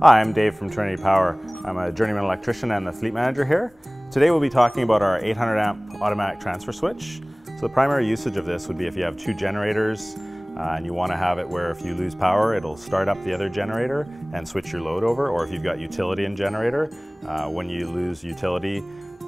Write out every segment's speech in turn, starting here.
Hi, I'm Dave from Trinity Power. I'm a journeyman electrician and the fleet manager here. Today we'll be talking about our 800 amp automatic transfer switch. So the primary usage of this would be if you have two generators uh, and you want to have it where if you lose power it'll start up the other generator and switch your load over or if you've got utility and generator, uh, when you lose utility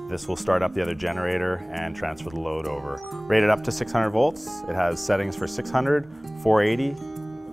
this will start up the other generator and transfer the load over. Rated up to 600 volts, it has settings for 600, 480,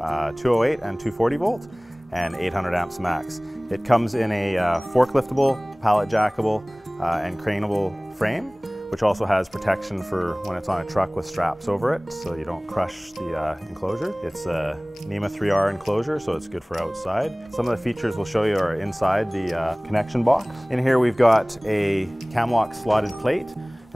uh, 208 and 240 volt and 800 amps max. It comes in a uh, forkliftable, pallet jackable, uh, and craneable frame, which also has protection for when it's on a truck with straps over it, so you don't crush the uh, enclosure. It's a NEMA 3R enclosure, so it's good for outside. Some of the features we'll show you are inside the uh, connection box. In here we've got a Camlock slotted plate, and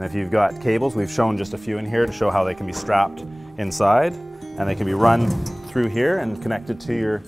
if you've got cables, we've shown just a few in here to show how they can be strapped inside, and they can be run through here and connected to your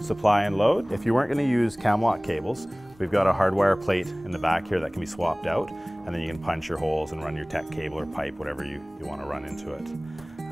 supply and load. If you weren't going to use Camlock cables, we've got a hardwire plate in the back here that can be swapped out and then you can punch your holes and run your TECK cable or pipe, whatever you, you want to run into it.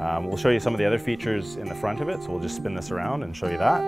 Um, we'll show you some of the other features in the front of it, so we'll just spin this around and show you that.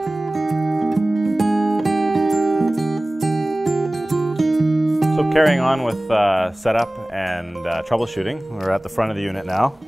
So carrying on with uh, setup and uh, troubleshooting, we're at the front of the unit now.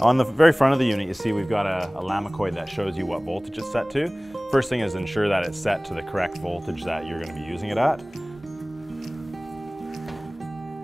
On the very front of the unit, you see we've got a, a Lamacoid that shows you what voltage it's set to. First thing is ensure that it's set to the correct voltage that you're going to be using it at.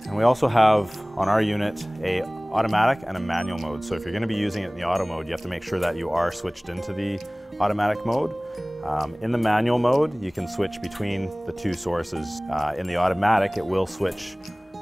And we also have on our unit a automatic and a manual mode. So if you're going to be using it in the auto mode, you have to make sure that you are switched into the automatic mode. Um, in the manual mode, you can switch between the two sources. Uh, in the automatic, it will switch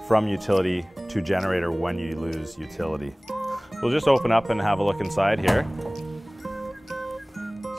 from utility to generator when you lose utility. We'll just open up and have a look inside here.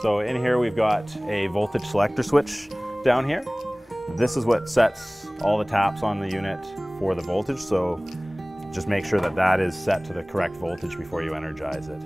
So in here we've got a voltage selector switch down here. This is what sets all the taps on the unit for the voltage, so just make sure that that is set to the correct voltage before you energize it.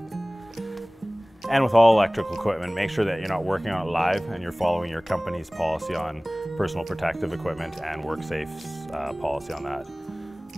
And with all electrical equipment, make sure that you're not working on it live and you're following your company's policy on personal protective equipment and WorkSafe's uh, policy on that.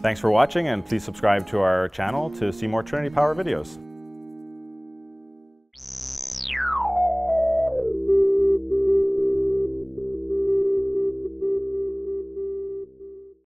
Thanks for watching and please subscribe to our channel to see more Trinity Power videos.